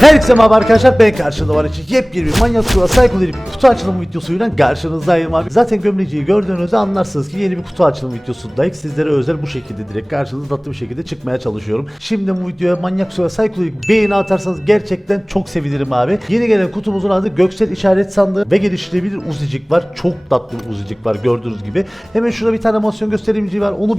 Herkese merhaba arkadaşlar ben karşında var için yepyeni bir manyak suya psycho bir kutu açılımı videosuyla karşınızdayım abi. Zaten gömleciyi gördüğünüzde anlarsınız ki yeni bir kutu açılımı videosundayız. Sizlere özel bu şekilde direkt karşınızda tatlı bir şekilde çıkmaya çalışıyorum. Şimdi bu videoya manyak psycho bir beğeni atarsanız gerçekten çok sevinirim abi. Yeni gelen kutumuzun adı Göksel işaret sandığı ve geliştirebilir uzicik var. Çok tatlı bir uzicik var gördüğünüz gibi. Hemen şurada bir tane motion gösterimci var. Onu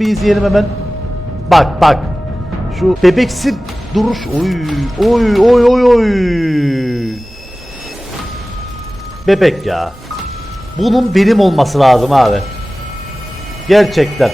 bir izleyelim hemen. Bak bak. Şu bebeksi duruş. Oy oy oy oy oy. Bebek ya. Bunun benim olması lazım abi. Gerçekten.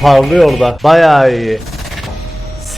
Parlıyor da. Bayağı iyi.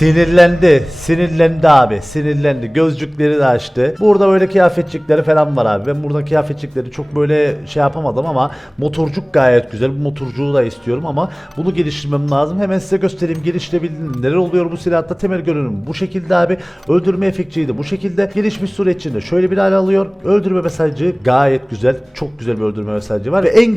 Sinirlendi. Sinirlendi abi. Sinirlendi. Gözcükleri de açtı. Burada böyle kıyafetçikleri falan var abi. Ben burada kıyafetçikleri çok böyle şey yapamadım ama motorcuk gayet güzel. Bu motorcuğu da istiyorum ama bunu geliştirmem lazım. Hemen size göstereyim geliştirebildim. Neler oluyor bu silahta temel görünüm. Bu şekilde abi. Öldürme efektçiydi. Bu şekilde gelişmiş süreçinde şöyle bir hal alıyor. Öldürme mesajı gayet güzel. Çok güzel bir öldürme mesajı var. Ve en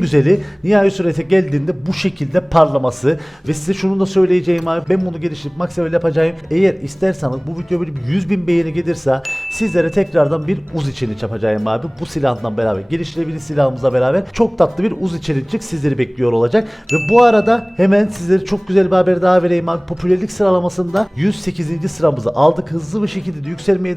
güzeli nihai surete geldiğinde bu şekilde parlaması. Ve size şunu da söyleyeceğim abi. Ben bunu geliştirip max level yapacağım. Eğer isterseniz bu video bir 100 bin beğeni gelirse sizlere tekrardan bir uz challenge yapacağım abi. Bu silahla beraber geliştirebilir silahımızla beraber çok tatlı bir uz challenge sizleri bekliyor olacak. Ve bu arada hemen sizlere çok güzel bir haber daha vereyim abi. Popülerlik sıralamasında 108. sıramızı aldık. Hızlı bir şekilde de yükselmeye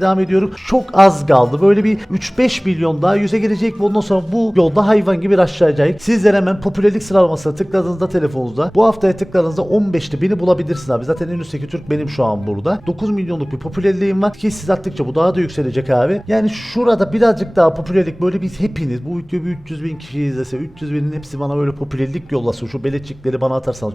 devam ediyoruz. Çok az kaldı. Böyle bir 3-5 milyon daha 100'e gelecek ve ondan sonra bu yolda hayvan gibi aşağıya Sizler hemen popülerlik sıralamasına tıkladığınızda telefonunuzda bu haftaya tıkladığınızda 15'te beni bulabilirsiniz abi. Zaten en üstteki Türk benim şu an burada. 9 milyonluk bir popülerliğim var ki siz attıkça bu daha da yükselecek abi. Yani şurada birazcık daha popülerlik böyle biz hepiniz bu videoyu bir 300 bin kişi izlese 300 binin hepsi bana böyle popülerlik yollasın. Şu beletçikleri bana atarsanız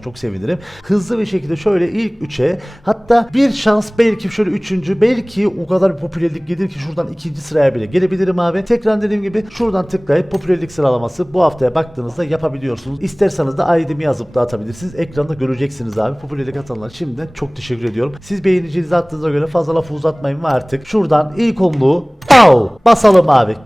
çok sevinirim. Hızlı bir şekilde şöyle ilk 3'e hatta bir şans belki şöyle 3. belki o kadar bir popülerlik gelir ki şuradan ikinci sıraya bile gelebilirim abi. Tekrar dediğim gibi şuradan tıklayıp popülerlik sıralaması bu haftaya baktığınızda yapabiliyorsunuz. İsterseniz de ID'mi yazıp da atabilirsiniz. Ekranda göreceksiniz abi. Popülerlik atanlar şimdiden çok teşekkür ediyorum. Siz beğenicinizi attığınıza göre fazla lafı uzatmayın ve artık şuradan ilk onluğu pow basalım abi.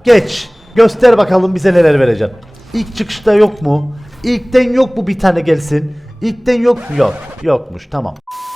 Geç. Göster bakalım bize neler vereceksin. İlk çıkışta yok mu? İlkten yok mu bir tane gelsin? İlkten yok mu? Yok. Yokmuş tamam.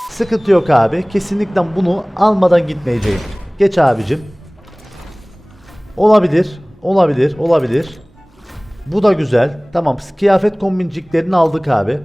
Sıkıntı yok abi. Kesinlikle bunu almadan gitmeyeceğim. Geç abicim. Olabilir. Olabilir. Olabilir. Bu da güzel. Tamam. Kıyafet kombinciklerini aldık abi.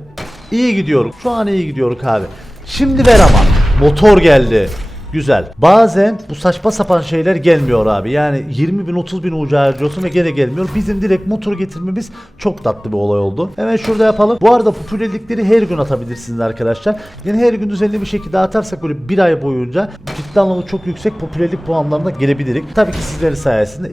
İyi gidiyoruz. Şu an iyi gidiyoruz abi. Şimdi ver ama. Motor geldi. Güzel. Bazen bu saçma sapan şeyler gelmiyor abi. Yani 20 bin 30 bin ucu harcıyorsun ve gene gelmiyor. Bizim direkt motor getirmemiz çok tatlı bir olay oldu. Hemen şurada yapalım. Bu arada popülerlikleri her gün atabilirsiniz arkadaşlar. Yani her gün düzenli bir şekilde atarsak böyle bir ay boyunca ciddi anlamda çok yüksek popülerlik puanlarına gelebiliriz. Tabii ki sizlerin sayesinde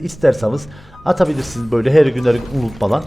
isterseniz atabilirsiniz böyle her günleri unutmadan.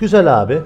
Güzel abi.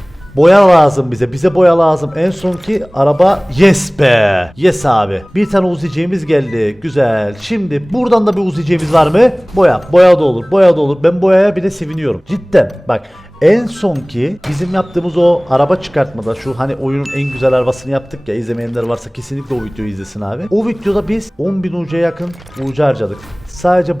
Boya lazım bize. Bize boya lazım. En son ki araba yes be. Yes abi. Bir tane uzayacağımız geldi. Güzel. Şimdi buradan da bir uzayacağımız var mı? Boya. Boya da olur. Boya da olur. Ben boyaya bile seviniyorum. Cidden. Bak en son ki bizim yaptığımız o araba çıkartmada şu hani oyunun en güzel arabasını yaptık ya izlemeyenler varsa kesinlikle o videoyu izlesin abi. O videoda biz 10.000 ucuya yakın ucu harcadık. Sadece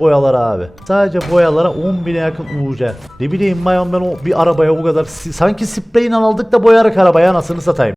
boyalara abi. Sadece boyalara 10.000'e yakın ucu. Ne bileyim bayan ben o bir arabaya o kadar sanki spreyle aldık da boyarak arabaya anasını satayım.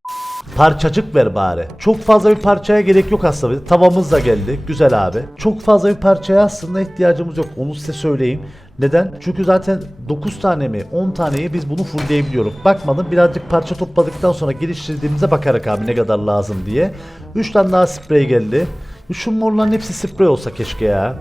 Parçacık ver bari. Çok fazla bir parçaya gerek yok aslında. Tavamız da geldi. Güzel abi. Çok fazla bir parçaya aslında ihtiyacımız yok. Onu size söyleyeyim. Neden? Çünkü zaten 9 tane mi 10 taneyi biz bunu fullleyebiliyoruz. Bakmadım birazcık parça topladıktan sonra geliştirdiğimize bakarak abi ne kadar lazım diye. 3 tane daha sprey geldi. Şu morların hepsi sprey olsa keşke ya.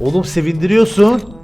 Oğlum sevindiriyorsun.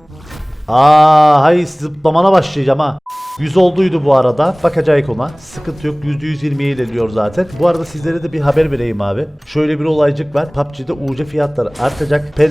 Aa, hay zıplamana başlayacağım ha. 100 olduydu bu arada. Bakacağız ona. Sıkıntı yok. %120'ye ilerliyor zaten. Bu arada sizlere de bir haber vereyim abi. Şöyle bir olaycık var. PUBG'de UC fiyatları artacak. Per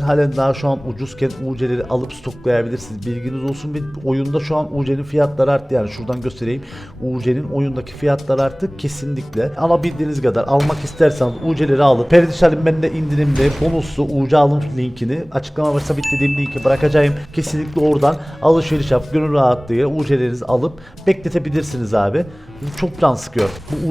halen daha şu an ucuzken UC'leri alıp stoklayabilirsiniz. Bilginiz olsun. Bir oyunda şu an UC'nin fiyatları arttı. Yani şuradan göstereyim. UC'nin oyundaki fiyatları arttı. Kesinlikle. Alabildiğiniz kadar almak isterseniz UC'leri alın. Per ben de indirimli bonuslu UC alım linkini açıklama ve sabitlediğim linki bırakacağım. Kesinlikle oradan alışveriş yap. Gönül rahatlığıyla UC'lerinizi alıp bekletebilirsiniz abi. Bu çok can sıkıyor. Bu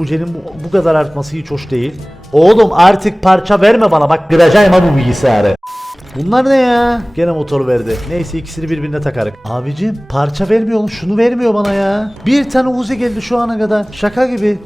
UC'nin bu, bu kadar artması hiç hoş değil. Oğlum artık parça verme bana bak kıracağım ha bu bilgisayarı. Bunlar ne ya? Gene motor verdi. Neyse ikisini birbirine takarık. Abicim parça vermiyor oğlum şunu vermiyor bana ya. Bir tane Uzi geldi şu ana kadar. Şaka gibi.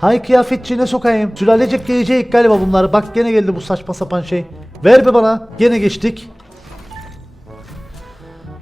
Hay kıyafetçiğine sokayım. Sülalecek gelecek galiba bunlar. Bak gene geldi bu saçma sapan şey. Ver be bana. Gene geçtik.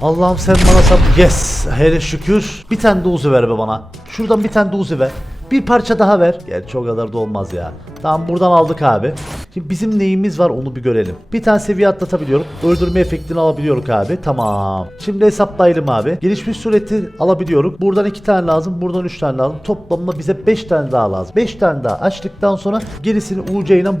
Allah'ım sen bana sap. Yes. Hele şükür. Bir tane de uzi ver be bana. Şuradan bir tane de uzi ver. Bir parça daha ver. Gerçi o kadar da olmaz ya. Tamam buradan aldık abi. Şimdi bizim neyimiz var onu bir görelim. Bir tane seviye atlatabiliyorum. Öldürme efektini alabiliyoruz abi. Tamam. Şimdi hesaplayalım abi. Gelişmiş sureti alabiliyoruz. Buradan iki tane lazım. Buradan üç tane lazım. Toplamda bize beş tane daha lazım. Beş tane daha açtıktan sonra gerisini UC ile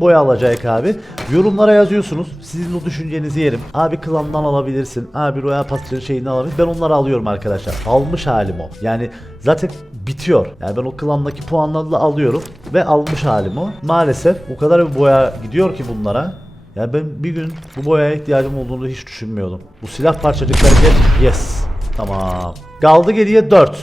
boya alacak abi. Yorumlara yazıyorsunuz. Sizin o düşüncenizi yerim. Abi klandan alabilirsin. Abi Royal Pastır'ın şeyini alabilirsin. Ben onları alıyorum arkadaşlar. Almış halim o. Yani zaten bitiyor. Yani ben o klandaki puanlarla alıyorum ve almış halim o. Maalesef o kadar bir boya gidiyor ki bunlara. Yani ben bir gün bu boyaya ihtiyacım olduğunu hiç düşünmüyordum. Bu silah parçacıkları gel. Yes. Tamam. Kaldı geriye 4.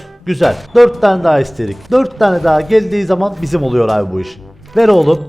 Güzel. 4 tane daha istedik. 4 tane daha geldiği zaman bizim oluyor abi bu iş. Ver oğlum.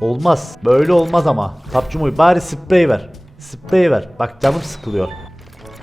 Olmaz. Böyle olmaz ama. Tapçumuy bari sprey ver. Sprey ver. Bak canım sıkılıyor.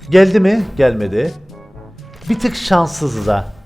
Geldi mi? Gelmedi. Bir tık şanssızız ha.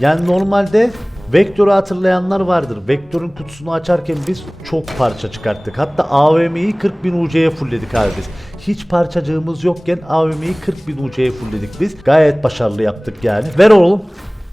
Yani normalde Vektör'ü hatırlayanlar vardır. Vektör'ün kutusunu açarken biz çok parça çıkarttık. Hatta AVM'yi 40.000 UC'ye fullledik abi biz. Hiç parçacığımız yokken AVM'yi 40.000 UC'ye fullledik biz. Gayet başarılı yaptık yani. Ver oğlum.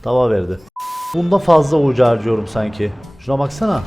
Tava verdi. Bunda fazla UC harcıyorum sanki. Şuna baksana.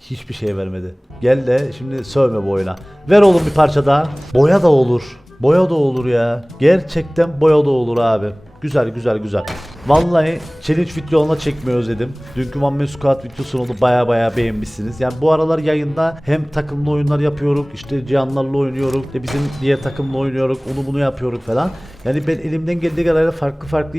Hiçbir şey vermedi. Gel de şimdi sövme bu oyuna. Ver oğlum bir parça daha. Boya da olur. Boya da olur ya. Gerçekten boya da olur abi. Güzel güzel güzel. Vallahi challenge videolarına çekmeyi özledim. Dünkü One Man Squad videosunu da baya baya beğenmişsiniz. Yani bu aralar yayında hem takımlı oyunlar yapıyoruz, işte Cihanlarla oynuyoruz, işte bizim diğer takımla oynuyoruz, onu bunu yapıyoruz falan. Yani ben elimden geldiği kadarıyla farklı farklı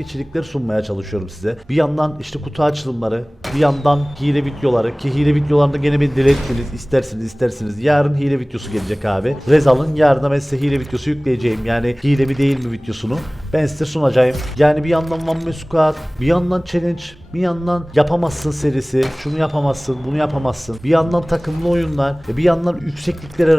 içerikler sunmaya çalışıyorum size. Bir yandan işte kutu açılımları, bir yandan hile videoları ki hile videolarında gene beni deli ettiniz isterseniz isterseniz. Yarın hile videosu gelecek abi. Rezal'ın yarına ben size hile videosu yükleyeceğim. Yani hile mi değil mi videosunu ben size sunacağım. Yani bir yandan Man Squad, bir yandan challenge, bir yandan yapamazsın serisi, şunu yapamazsın, bunu yapamazsın. Bir yandan takımlı oyunlar, bir yandan yüksekliklere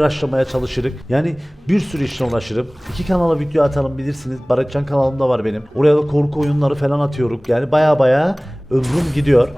raşlamaya çalışırız. Yani bir sürü işle uğraşırım. İki kanala video atalım bilirsiniz. Barakcan kanalımda var benim. Oraya da korku oyunları falan atıyoruz. Yani baya baya ömrüm gidiyor.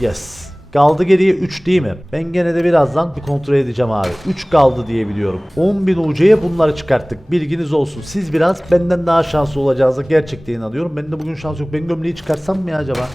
Yes. Kaldı geriye 3 değil mi? Ben gene de birazdan bir kontrol edeceğim abi. 3 kaldı diye biliyorum. 10.000 UC'ye bunları çıkarttık. Bilginiz olsun. Siz biraz benden daha şanslı olacağınıza gerçekten inanıyorum. Ben de bugün şans yok. Ben gömleği çıkarsam mı ya acaba?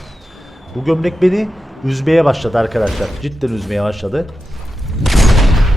Bu gömlek beni üzmeye başladı arkadaşlar. Cidden üzmeye başladı.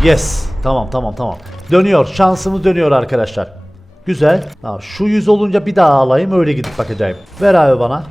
Yes. Tamam tamam tamam. Dönüyor. Şansımız dönüyor arkadaşlar. Güzel. Tamam, şu yüz olunca bir daha alayım öyle gidip bakacağım. Ver abi bana.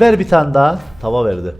Ver bir tane daha. Tava verdi.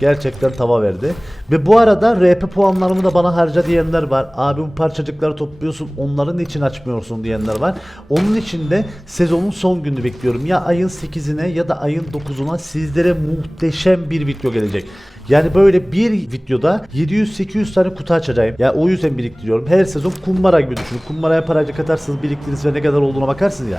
Gerçekten tava verdi. Ve bu arada RP puanlarımı da bana harca diyenler var. Abi bu parçacıkları topluyorsun onların için açmıyorsun diyenler var. Onun için de sezonun son günü bekliyorum. Ya ayın 8'ine ya da ayın 9'una sizlere muhteşem bir video gelecek. Yani böyle bir videoda 700-800 tane kutu açacağım. Ya o yüzden biriktiriyorum. Her sezon kumbara gibi düşünün. Kumbaraya paracık atarsınız biriktiririz ve ne kadar olduğuna bakarsınız ya.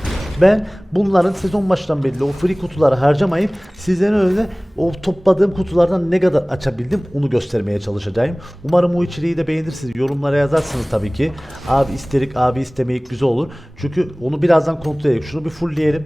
Ben bunların sezon baştan belli o free kutuları harcamayıp sizlerin önüne o topladığım kutulardan ne kadar açabildim onu göstermeye çalışacağım. Umarım o içeriği de beğenirsiniz. Yorumlara yazarsınız tabii ki. Abi isterik, abi istemeyik güzel olur. Çünkü onu birazdan kontrol edelim. Şunu bir fullleyelim.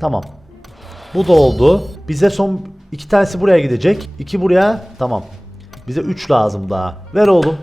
Tamam. Bu da oldu. Bize son iki tanesi buraya gidecek. iki buraya. Tamam. Bize 3 lazım daha. Ver oğlum.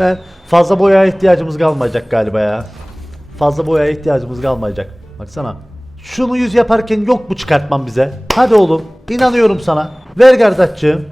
Ver. Fazla boyaya ihtiyacımız kalmayacak galiba ya. Fazla boyaya ihtiyacımız kalmayacak. Baksana. Şunu yüz yaparken yok mu çıkartmam bize? Hadi oğlum. İnanıyorum sana. Ver kardeşciğim.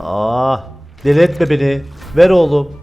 Aa, deli etme beni. Ver oğlum.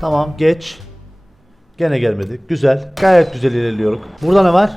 Tamam geç. Gene gelmedi. Güzel. Gayet güzel ilerliyoruz. Burada ne var?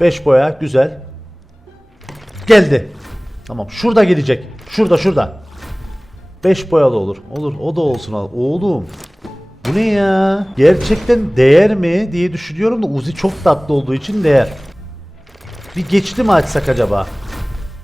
5 boya. Güzel. Geldi. Tamam. Şurada gelecek. Şurada şurada. 5 boyalı olur. Olur. O da olsun. al. Oğlum. Bu ne ya? Gerçekten değer mi diye düşünüyorum da Uzi çok tatlı olduğu için değer. Bir geçti mi açsak acaba?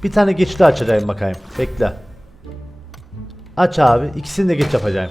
Bir tane geçti açacağım bakayım. Bekle. Aç abi. İkisini de geç yapacağım.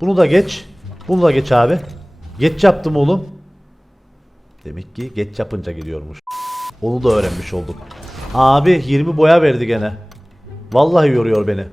Bunu da geç. Bunu da geç abi. Geç yaptım oğlum. Demek ki geç yapınca gidiyormuş. Onu da öğrenmiş olduk. Abi 20 boya verdi gene. Vallahi yoruyor beni.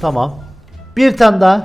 Tamam. Bir tane daha.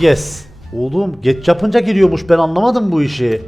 Yes. Oğlum geç yapınca giriyormuş ben anlamadım bu işi.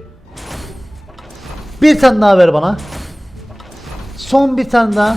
Bir tane daha ver bana. Son bir tane daha.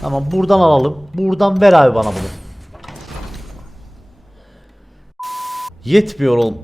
Tamam buradan alalım. Buradan ver abi bana bunu. Yetmiyor oğlum.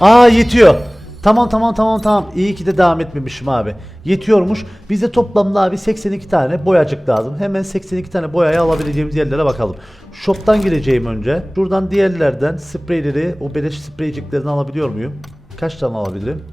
Aa yetiyor. Tamam tamam tamam tamam. İyi ki de devam etmemişim abi. Yetiyormuş. Bize toplamda abi 82 tane boyacık lazım. Hemen 82 tane boyayı alabileceğimiz yerlere bakalım. Shop'tan gireceğim önce. Şuradan diğerlerden spreyleri, o beleş spreyciklerini alabiliyor muyum? Kaç tane alabilirim?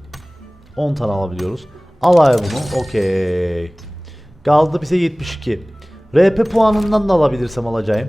10 tane alabiliyoruz. Al abi bunu. Okey. Kaldı bize 72. RP puanından da alabilirsem alacağım.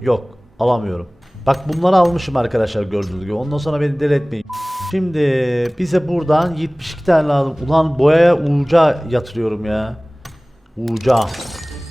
Yok. Alamıyorum. Bak bunları almışım arkadaşlar gördüğünüz gibi. Ondan sonra beni deli etmeyin. Şimdi bize buradan 72 tane lazım. Ulan boyaya uca yatırıyorum ya. Uca.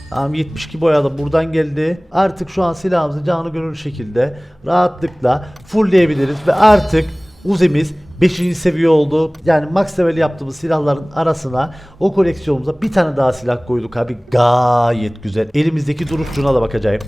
Tamam 72 boya da buradan geldi. Artık şu an silahımızı canı gönül şekilde rahatlıkla fullleyebiliriz ve artık Uzi'miz 5. seviye oldu. Yani max level yaptığımız silahların arasına o koleksiyonumuza bir tane daha silah koyduk abi. Gayet güzel. Elimizdeki duruşçuna da bakacağım.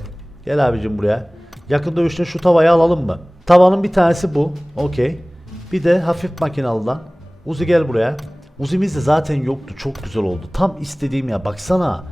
Gel abicim buraya. Yakın dövüşte şu tavayı alalım mı? Tavanın bir tanesi bu. Okey. Bir de hafif makinalıdan. Uzi gel buraya. Uzi'miz de zaten yoktu. Çok güzel oldu. Tam istediğim ya. Baksana.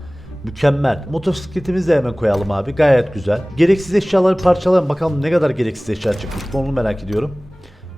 Mükemmel. Motosikletimizi de hemen koyalım abi. Gayet güzel. Gereksiz eşyaları parçalayalım. Bakalım ne kadar gereksiz eşya çıkmış. Onu merak ediyorum.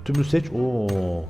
Tümünü seç. Oo.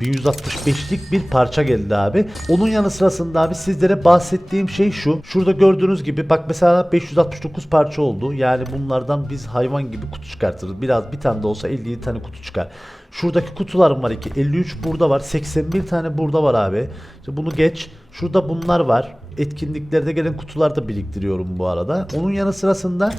1165'lik bir parça geldi abi. Onun yanı sırasında abi sizlere bahsettiğim şey şu. Şurada gördüğünüz gibi bak mesela 569 parça oldu. Yani bunlardan biz hayvan gibi kutu çıkartırız. Biraz bir tane de olsa 57 tane kutu çıkar. Şuradaki kutularım var iki. 53 burada var. 81 tane burada var abi. İşte bunu geç. Şurada bunlar var. Etkinliklerde gelen kutular da biriktiriyorum bu arada. Onun yanı sırasında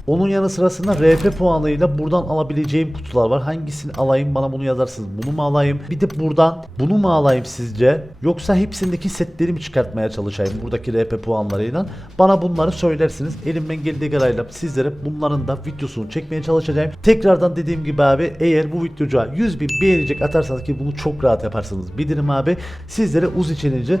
onun yanı sırasında RP puanıyla buradan alabileceğim kutular var. Hangisini alayım bana bunu yazarsınız. Bunu mu alayım? Bir de buradan bunu mu alayım sizce? Yoksa hepsindeki setleri mi çıkartmaya çalışayım buradaki RP puanlarıyla? Bana bunları söylersiniz. Elimden geldiği kadarıyla sizlere bunların da videosunu çekmeye çalışacağım. Tekrardan dediğim gibi abi eğer bu videoca 100 bin beğenecek atarsanız ki bunu çok rahat yaparsınız. Bilirim abi. Sizlere Uzi Challenge'ı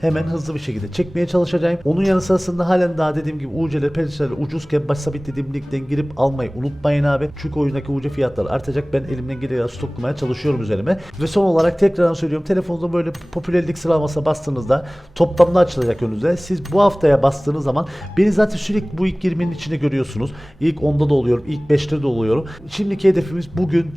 hemen hızlı bir şekilde çekmeye çalışacağım. Onun yanı sırasında halen daha dediğim gibi UC'ler, pelişler ucuzken baş sabitlediğim linkten girip almayı unutmayın abi. Çünkü oyundaki UC fiyatları artacak. Ben elimden kadar stoklamaya çalışıyorum üzerime. Ve son olarak tekrardan söylüyorum. Telefonunuzda böyle popülerlik sıralamasına bastığınızda toplamda açılacak önünüze. Siz bu haftaya bastığınız zaman beni zaten sürekli bu ilk 20'nin içinde görüyorsunuz. İlk 10'da da oluyorum. ilk 5'te de oluyorum. Şimdiki hedefimiz bugün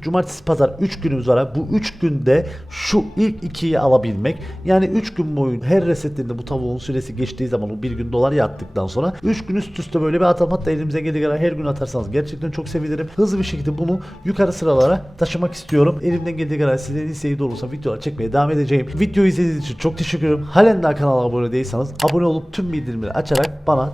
cumartesi pazar 3 günümüz var. abi. Bu 3 günde şu ilk 2'yi alabilmek. Yani 3 gün boyunca her resetinde bu tavuğun süresi geçtiği zaman o bir gün dolar yattıktan sonra 3 gün üst üste böyle bir atalım. Hatta elimize geldiği kadar her gün atarsanız gerçekten çok sevinirim. Hızlı bir şekilde bunu yukarı sıralara taşımak istiyorum. Elimden geldiği kadar sizlerin isteği doğrultusunda videolar çekmeye devam edeceğim. Videoyu izlediğiniz için çok teşekkür ederim. Halen daha kanala abone değilseniz abone olup tüm bildirimleri açarak bana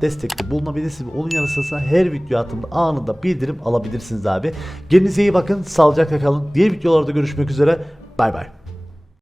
destekte bulunabilirsiniz. Onun yanı sırasında her video attığımda anında bildirim alabilirsiniz abi. Kendinize iyi bakın. Sağlıcakla kalın. Diğer videolarda görüşmek üzere. Bay bay.